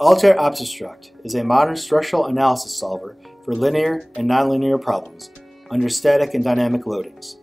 Altair OptiStruct is a modern structural analysis solver for linear and nonlinear problems under static and dynamic loadings.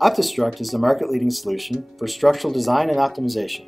OptiStruct is the market-leading solution for structural design and optimization.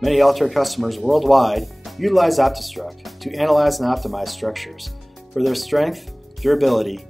Many Altair customers worldwide utilize OptiStruct to analyze and optimize structures for their strength, durability,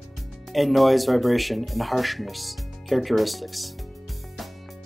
and noise, vibration, and harshness characteristics.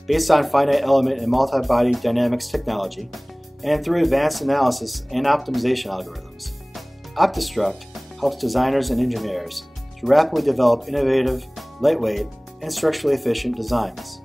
Based on finite element and multi-body dynamics technology, and through advanced analysis and optimization algorithms, OptiStruct helps designers and engineers to rapidly develop innovative, lightweight, and structurally efficient designs.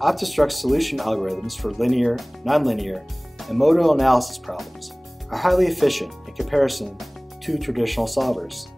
OptiStruct's solution algorithms for linear, nonlinear, and modal analysis problems are highly efficient in comparison to traditional solvers.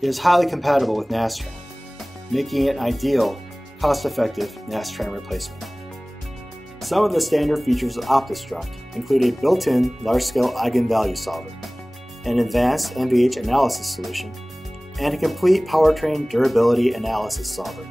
It is highly compatible with Nastran, making it an ideal, cost-effective Nastran replacement. Some of the standard features of OptiStruct include a built-in large-scale eigenvalue solver, an advanced NVH analysis solution, and a complete powertrain durability analysis solver.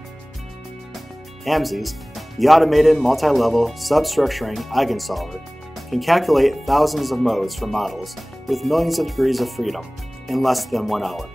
AMSES, the automated multi-level substructuring eigensolver, can calculate thousands of modes for models with millions of degrees of freedom in less than one hour.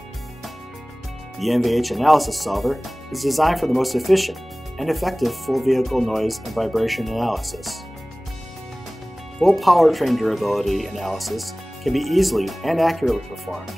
The NVH analysis solver is designed for the most efficient and effective full vehicle noise and vibration analysis. Full powertrain durability analysis can be easily and accurately performed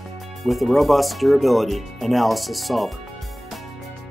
with the robust durability analysis solver.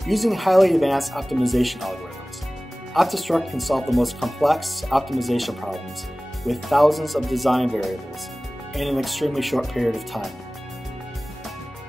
Using highly advanced optimization algorithms, OptiStruct can solve the most complex optimization problems with thousands of design variables in an extremely short period of time.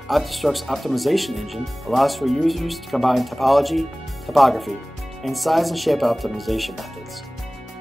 OptiStruct's optimization engine allows for users to combine topology, topography, and size and shape optimization methods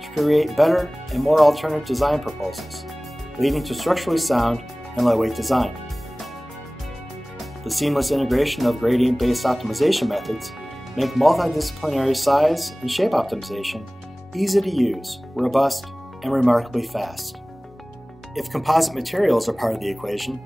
to create better and more alternative design proposals, leading to structurally sound and lightweight design. The seamless integration of gradient-based optimization methods make multidisciplinary size and shape optimization easy to use, robust, and remarkably fast. If composite materials are part of the equation,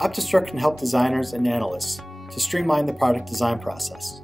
OptiStruct can help designers and analysts to streamline the product design process.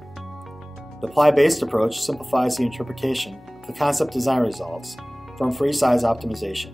The ply-based approach simplifies the interpretation of the concept design results from free size optimization.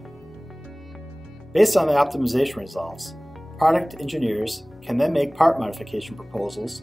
Based on the optimization results, product engineers can then make part modification proposals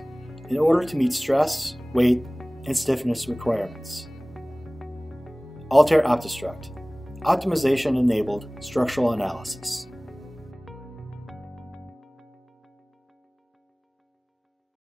in order to meet stress, weight, and stiffness requirements. Altair OptiStruct, optimization-enabled structural analysis.